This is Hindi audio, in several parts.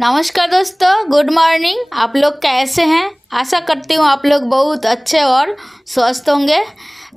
नमस्कार दोस्तों गुड मॉर्निंग आप लोग कैसे हैं? आशा करती हूँ आप लोग बहुत अच्छे और स्वस्थ होंगे।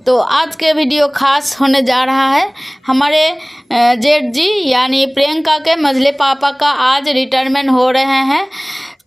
तो आज के वीडियो खास होने जा रहा है। हमारे जेठ जी, यानी प्रियंका के मजले पापा का आज रिटायरमेंट हो रहे हैं।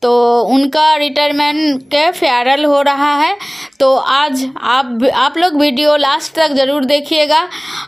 तो उनका रिटायरमेंट के फेयरल हो रहा है। तो आज आप आप लोग वीडियो लास्ट तक ज़रूर देखिएगा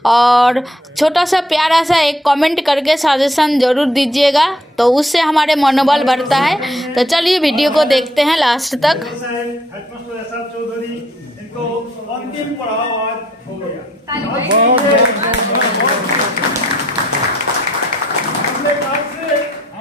और छोटा सा प्यारा सा एक कमेंट करके सजेशन ज़रूर दीजिएगा। तो उससे हमारे मनोबल बढ़ता है। तो चलिए वीडियो को देखते हैं लास्ट तक।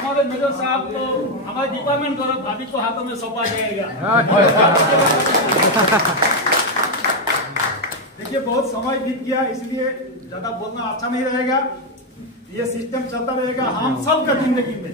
हमारे मेजर साहब को हमारे डिपार्टमेंट द्वारा भाभी को हाथों में सौंपा जाएगा। देखिए बहुत समय बीत गया इसलिए ज़्यादा बोलना अच्छा नहीं रहेगा। ये सिस्टम चलता रहेगा। हम सब का ज़िंदगी में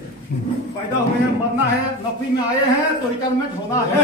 पैदा हुए हैं मरना है नौकरी में आए हैं तो रिटायरमेंट होना है।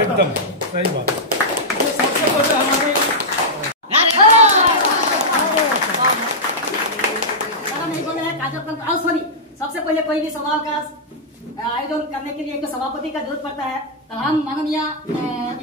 एकदम सही बात ये सबसे पहले हमारे सारा नहीं बोल रहे हैं कार्यक्रम आओ सॉरी सबसे पहले कोई भी सभा का आयोजन करने के लिए एक तो सभापति का ज़रूरत पड़ता है। तो हम माननीय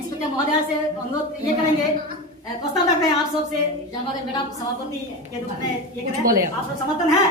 स्पीकर महोदय से अनुरोध ये करेंगे। प्रस्ताव रखते हैं आप सबसे जो हमारे मैडम सभापति के रूप में ये करें। आप। सब समर्थन है?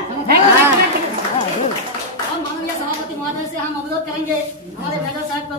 हम माननीय सभापति महोदय से हम अनुरोध करेंगे। हमारे मैडम साहब को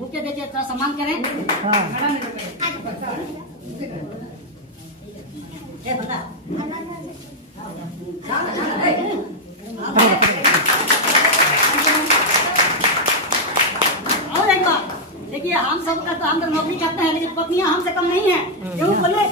भूखे देके थोड़ा सम्मान करें। मैडम बता। देखिए हम सब का तो तो नौकरी करते हैं लेकिन पत्नियाँ हमसे कम नहीं है। क्यों बोले?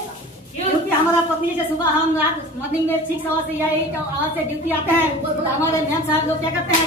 क्योंकि हमारा पत्नी से सुबह हम रात मॉर्निंग में सिक्स आवर से या एट आवर से ड्यूटी आते हैं तो हमारे मैम साहब लोग क्या करते हैं?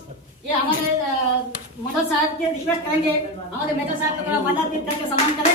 ये हमारे मदर साहब के रिक्वेस्ट करेंगे। हमारे मेजर साहब को थोड़ा माला दीप करके सम्मान करें।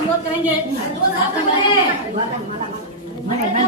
अपना दो साहब से अनुरोध करेंगे अब हम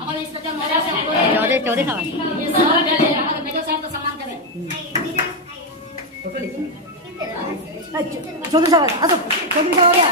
हमारे इंस्पेक्टर महोदय से अनुरोध करेंगे। ये सम्मान करें हमारे मेजर साहब का सम्मान करें चौधरी साहब आ जाओ चौधरी साहब आ गया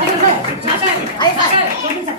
आइए सर आइए सर चौधरी साहब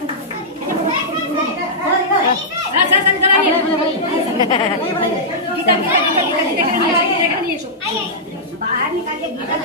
बाहर निकालिए गीता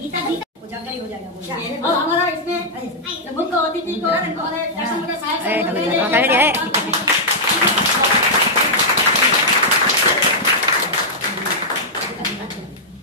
गीता गीता जानकारी हो जाएगा और हमारा इसमें मुख्य अतिथि को हमारे के साहब से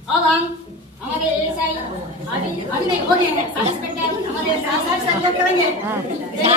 अब हम हमारे एएसआई अभी अभी नहीं हो गए हैं। सब इंस्पेक्टर हमारे साहब से करेंगे। जय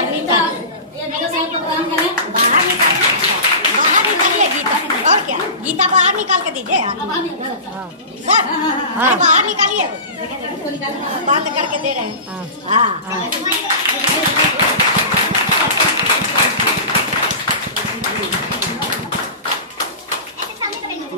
ये मेरे साहब को प्रदान करें। बाहर निकालिए बाहर निकालिए गीता और क्या गीता बाहर निकाल के दीजिए यार अब हम इधर अच्छा। सर बाहर निकालिए। बंद करके दे रहे हैं। हाँ। हाँ।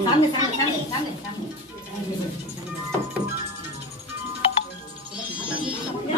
सामने सामने सामने सामने सामने।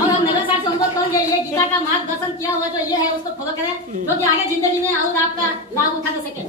और मेरे साथ से करेंगे ये गीता का मार्गदर्शन किया हुआ जो ये है उसको फॉलो करें। क्योंकि आगे ज़िंदगी में और आपका लाभ उठा सके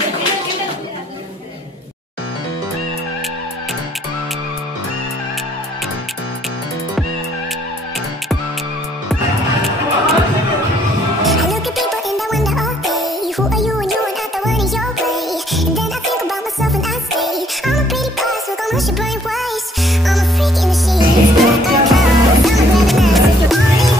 Thank you.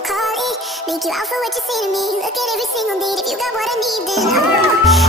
Call it. Make you out for what you say to me. Look at every single need. If you got what I need, then oh,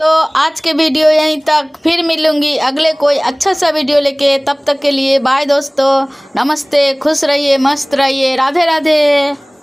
आज के वीडियो यहीं तक। फिर मिलूँगी अगले कोई अच्छा सा वीडियो लेके। तब तक के लिए बाय दोस्तों। नमस्ते, खुश रहिए, मस्त रहिए। राधे राधे।